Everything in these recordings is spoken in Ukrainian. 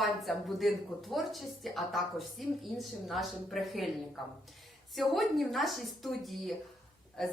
вихованцям будинку творчості, а також всім іншим нашим прихильникам. Сьогодні в нашій студії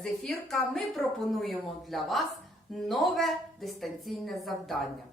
Зефірка ми пропонуємо для вас нове дистанційне завдання.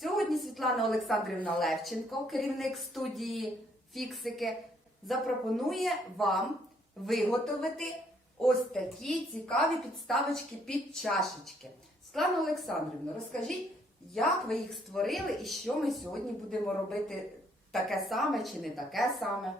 Сьогодні Світлана Олександрівна Левченко, керівник студії Фіксики, запропонує вам виготовити ось такі цікаві підставочки під чашечки. Світлана Олександрівна, розкажіть, як ви їх створили і що ми сьогодні будемо робити таке саме чи не таке саме?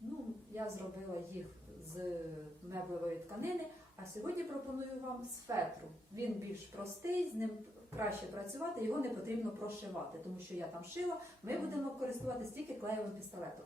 Ну, я зробила їх з меблевої тканини, а сьогодні пропоную вам з фетру. Він більш простий, з ним краще працювати, його не потрібно прошивати, тому що я там шила. Ми будемо користуватися тільки клеєвим пістолетом.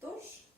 Тож,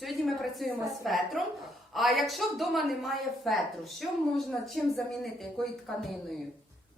Сьогодні ми працюємо з фетром. А якщо вдома немає фетру, що можна чим замінити, якою тканиною?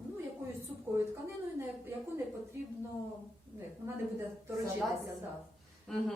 Ну, якоюсь цупкою тканиною, на яку не потрібно, ну, вона не буде торочитися. Да. Угу.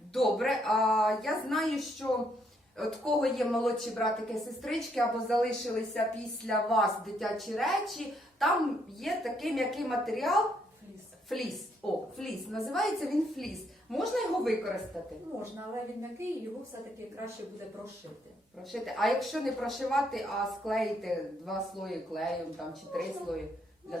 Добре, а я знаю, що от кого є молодші братики сестрички або залишилися після вас дитячі речі, там є такий м'який матеріал Фліс. фліс. О, фліс. Називається він фліс. Можна його використати? Можна, але він м'який, його все-таки краще буде прошити. Прошити. А якщо не прошивати, а склеїти два слої клеєм там чи три слої для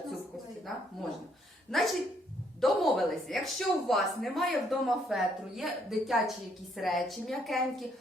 цупкості, да? можна. Значить, домовилися. Якщо у вас немає вдома фетру, є дитячі якісь речі м'якенькі,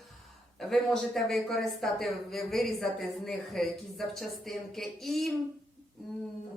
ви можете використати, вирізати з них якісь запчастинки і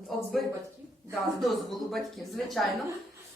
обби... батьків. да, з дозволу батьків, звичайно.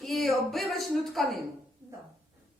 І оббивачну тканину. Да.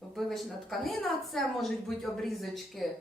Оббивочна тканина, це можуть бути обрізочки,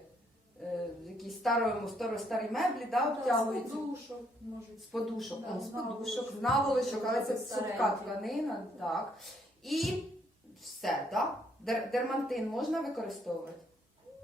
е, якісь старому, старо, старі меблі, да, обтягуються. З подушок можуть. З подушок, Да, ну, з з подушок, наволочок. з наволочок, але це Старенькі. тканина, так. І все, так? Дер- дермантин можна використовувати?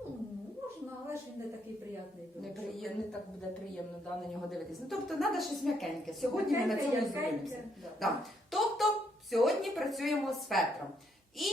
Ну, можна, але ж він не такий приятний. до Неприємно, так буде приємно да, на нього дивитися. Ну, тобто, треба щось м'якеньке. Сьогодні ми на М'якеньке, цьому зупинимося. да. Да. Тобто, сьогодні працюємо з фетром. І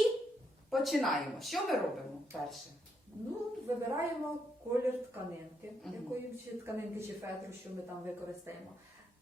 починаємо. Що ми робимо перше? Ну, вибираємо колір тканинки, якої чи тканинки чи фетру, що ми там використаємо.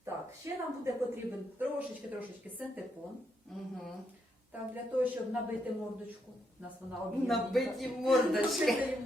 Так, ще нам буде потрібен трошечки-трошечки синтепон. Угу. Так, для того, щоб набити мордочку. У нас вона об'ємненька. Набиті мордочки.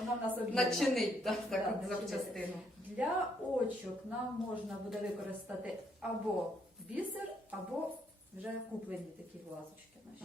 Вона в нас об'ємна. Начинить так, Да, так начинити. запчастину. Для очок нам можна буде використати або бісер, або вже куплені такі глазочки наші.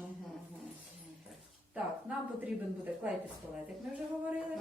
Так, нам потрібен буде клей пістолет, як ми вже говорили.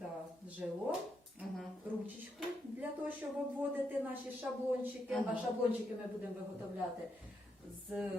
Да, жило, ручечку для того, щоб обводити наші шаблончики. А шаблончики ми будемо виготовляти з,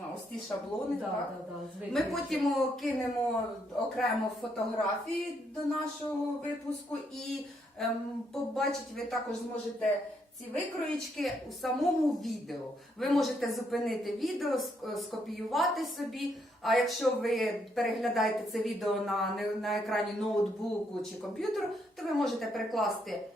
А, Ось ці шаблони. да, так. да, да, з Ми потім кинемо окремо фотографії до нашого випуску і ем, побачити ви також зможете ці викроєчки у самому відео. Ви можете зупинити відео, скопіювати собі. А якщо ви переглядаєте це відео на, на екрані ноутбуку чи комп'ютеру, то ви можете перекласти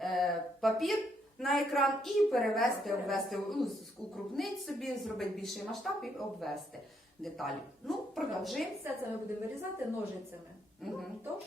е, папір на екран і перевести, обвести, ну, укрупнити собі, зробити більший масштаб і обвести деталі. Ну, продовжуємо. Все це ми будемо вирізати ножицями. Ну, тож,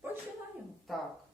починаємо. Так.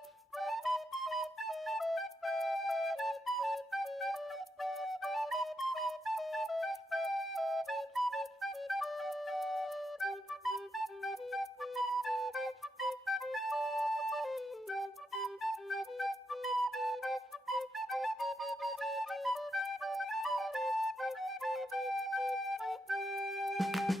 you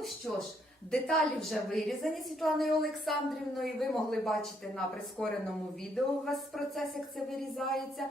Ну що ж, деталі вже вирізані Світланою Олександрівною. Ви могли бачити на прискореному відео весь процес, як це вирізається.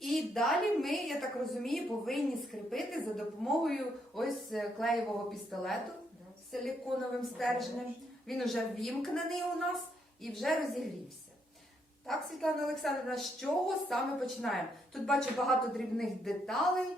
І далі ми, я так розумію, повинні скріпити за допомогою ось е, клеєвого пістолету з силіконовим стержнем. Він уже ввімкнений у нас і вже розігрівся. Так, Світлана Олександрівна, з чого саме починаємо? Тут бачу багато дрібних деталей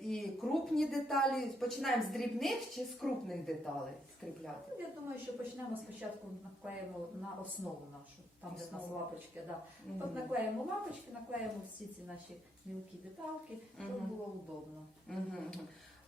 і крупні деталі. Починаємо з дрібних чи з крупних деталей скріпляти? Я думаю, що почнемо спочатку наклеїмо на основу нашу, там де в нас лапочки. Да. Мгм. От наклеїмо лапочки, наклеїмо всі ці наші мілкі деталки, щоб Мгм. було удобно. Мгм.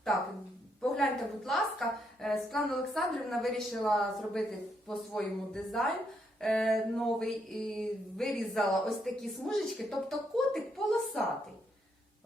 Так, погляньте, будь ласка, Е, Світлана Олександрівна вирішила зробити по-своєму дизайн е, новий і вирізала ось такі смужечки, тобто котик полосатий.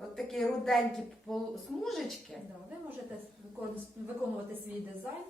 От такі руденькі смужечки. Да, ви можете виконувати свій дизайн.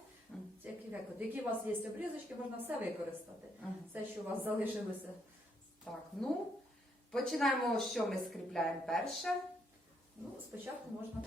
Які, як які у вас є обрізочки, можна все використати. Все, що у вас залишилося. Так, ну починаємо, що ми скріпляємо перше. Ну, спочатку можна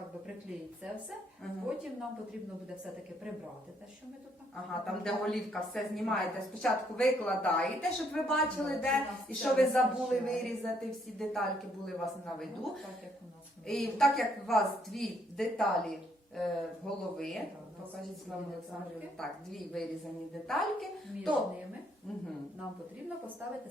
так би приклеїти це все. Мгм. Потім нам потрібно буде все-таки прибрати те, що ми тут Ага, там, де голівка, все знімаєте. Спочатку викладаєте, щоб ви бачили, де, і що ви забули вирізати, всі детальки були у вас на виду. Ну, так як у нас. І так як у вас дві деталі е, голови, Так, у нас покажіть дві Світлана детальки. Так, дві вирізані детальки. Між то- ними Угу. нам потрібно поставити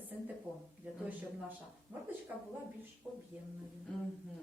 синтепон для того, Мгм. щоб наша мордочка була більш об'ємною. Угу.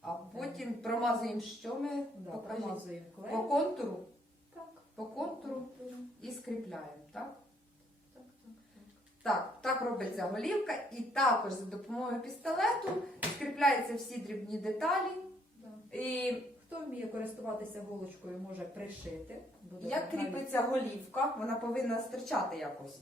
А потім промазуємо, що ми Да, покажіть. промазуємо По контуру, Так, по контуру і скріпляємо, так? так, так. Так, так робиться голівка, і також за допомогою пістолету скріпляються всі дрібні деталі. Да. І Хто вміє користуватися голочкою, може пришити. Буде як навіть- кріпиться голівка, вона повинна стирчати якось.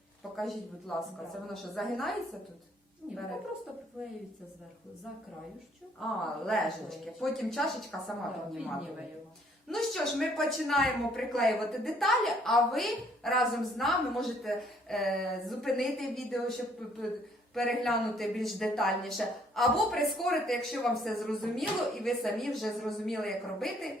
Покажіть, будь ласка, Да. це воно що, загинається тут? Ні, Бере. просто приклеюється зверху за краюшчю. А, лежечки. Потім чашечка сама підніматиме. піднімаємо. Ну що ж, ми починаємо приклеювати деталі, а ви разом з нами можете е, зупинити відео, щоб п- п- переглянути більш детальніше, або прискорити, якщо вам все зрозуміло, і ви самі вже зрозуміли, як робити,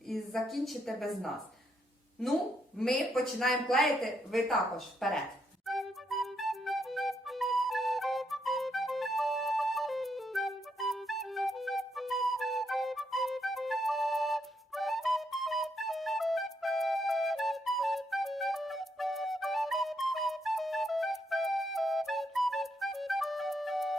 і закінчите без нас. Ну, ми починаємо клеїти, ви також вперед.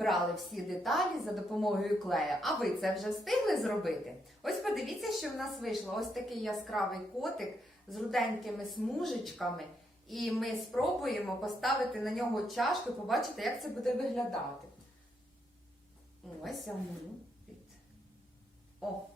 Вже зібрали всі деталі за допомогою клея. А ви це вже встигли зробити? Ось подивіться, що в нас вийшло. Ось такий яскравий котик з руденькими смужечками. І ми спробуємо поставити на нього чашку і побачити, як це буде виглядати. Ось а ну, під. О.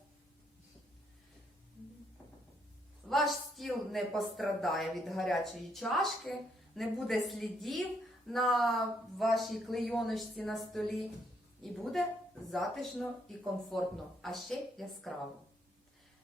Ваш стіл не пострадає від гарячої чашки, не буде слідів на вашій клейоночці на столі. І буде затишно і комфортно, а ще яскраво.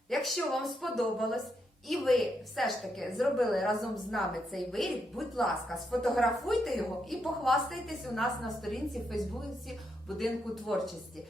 Якщо вам сподобалось і ви все ж таки зробили разом з нами цей виріб, будь ласка, сфотографуйте його і похвастайтесь у нас на сторінці в Фейсбуці будинку творчості.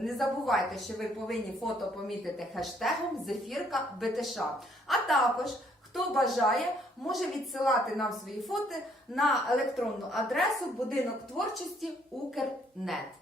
Не забувайте, що ви повинні фото помітити хештегом Зефірка БТШ. А також, хто бажає, може відсилати нам свої фото на електронну адресу будинок творчості Укрнет.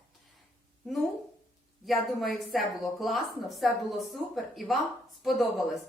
Ну, я думаю, все було класно, все було супер і вам сподобалось.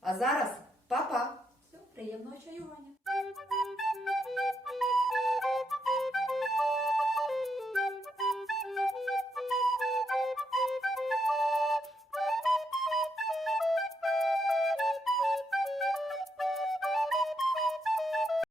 А зараз па-па! Все, приємного чаювання.